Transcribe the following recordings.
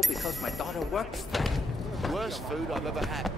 go because my daughter works there. Worst food I've ever had.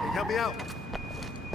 Hey, help me out.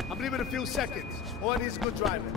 I'm leaving in a few seconds. All I need is good driving.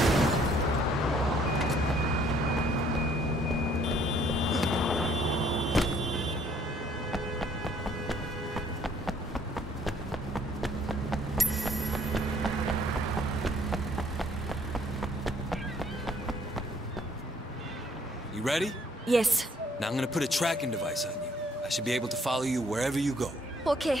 Ready? Yes. Now I'm gonna put a tracking device on you. I should be able to follow you wherever you go. Okay.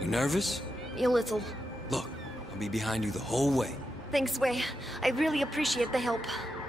You nervous? A little. Look, I'll be behind you the whole way. Thanks, Wei. I really appreciate the help.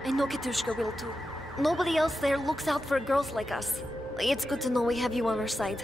I know Katushka will too. Nobody else there looks out for girls like us. It's good to know we have you on our side.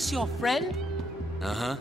This your friend? Uh-huh.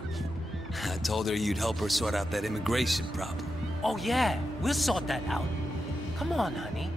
I told her you'd help her sort out that immigration problem. Oh yeah, we'll sort that out. Come on, honey.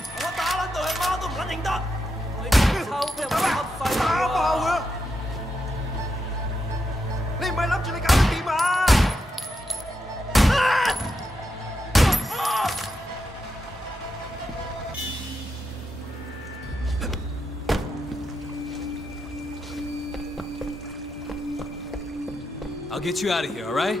I'll get you out of here, all right?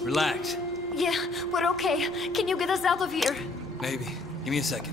Relax. Yeah, we're okay. Can you get us out of here? Maybe. Give me a second.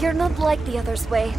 You're not like the others, Wei.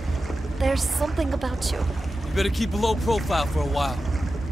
There's something about you. You better keep a low profile for a while.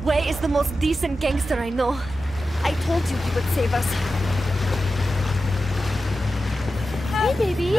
Wei is the most decent gangster I know. I told you he would save us. Hey, baby.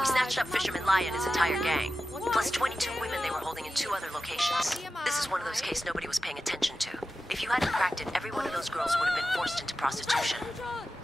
We snatched up Fisherman Lai and his entire gang, plus 22 women they were holding in two other locations. This is one of those cases nobody was paying attention to. If you hadn't cracked it, every one of those girls would have been forced into prostitution.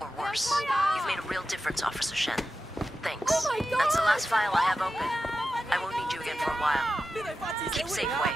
Or worse. You've made a real difference, Officer Shen. Thanks. Oh That's the last file I have open. I won't need you again for a while. Keep safe, way.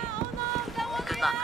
Good luck.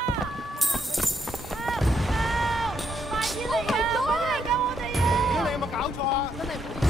快救我哋啊！你有冇搞错啊？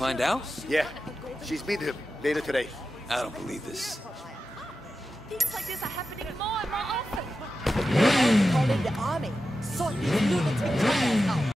Find out? Yeah, she's meeting him later today. I don't believe this. Things like this are happening more and more often. calling the army. Sort these lunatics out.